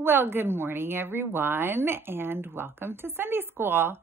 Well, good morning, everyone, and welcome to Sunday School.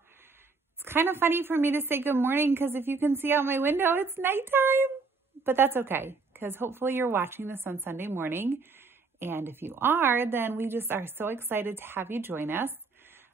It's kind of funny for me to say good morning because if you can see out my window, it's nighttime, but that's okay because hopefully you're watching this on Sunday morning. And if you are, then we just are so excited to have you join us.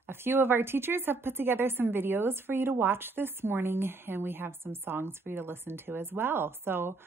A few of our teachers have put together some videos for you to watch this morning, and we have some songs for you to listen to as well. So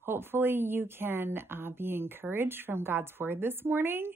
hopefully you can uh, be encouraged from God's word this morning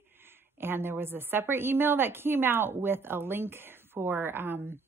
and there was a separate email that came out with a link for um,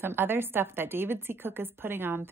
some other stuff that David C. Cook is putting on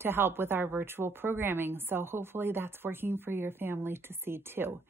to help with our virtual programming. So hopefully that's working for your family to see too.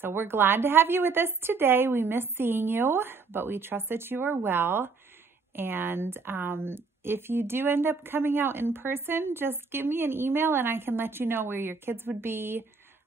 So we're glad to have you with us today. We miss seeing you, but we trust that you are well. And um, if you do end up coming out in person, just give me an email and I can let you know where your kids would be,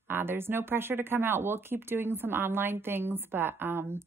uh, there's no pressure to come out. We'll keep doing some online things, but um,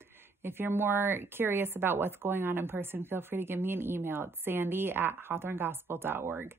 if you're more curious about what's going on in person, feel free to give me an email. It's sandy at hawthornegospel.org.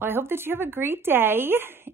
Well, I hope that you have a great day,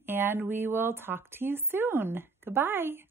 and we will talk to you soon. Goodbye.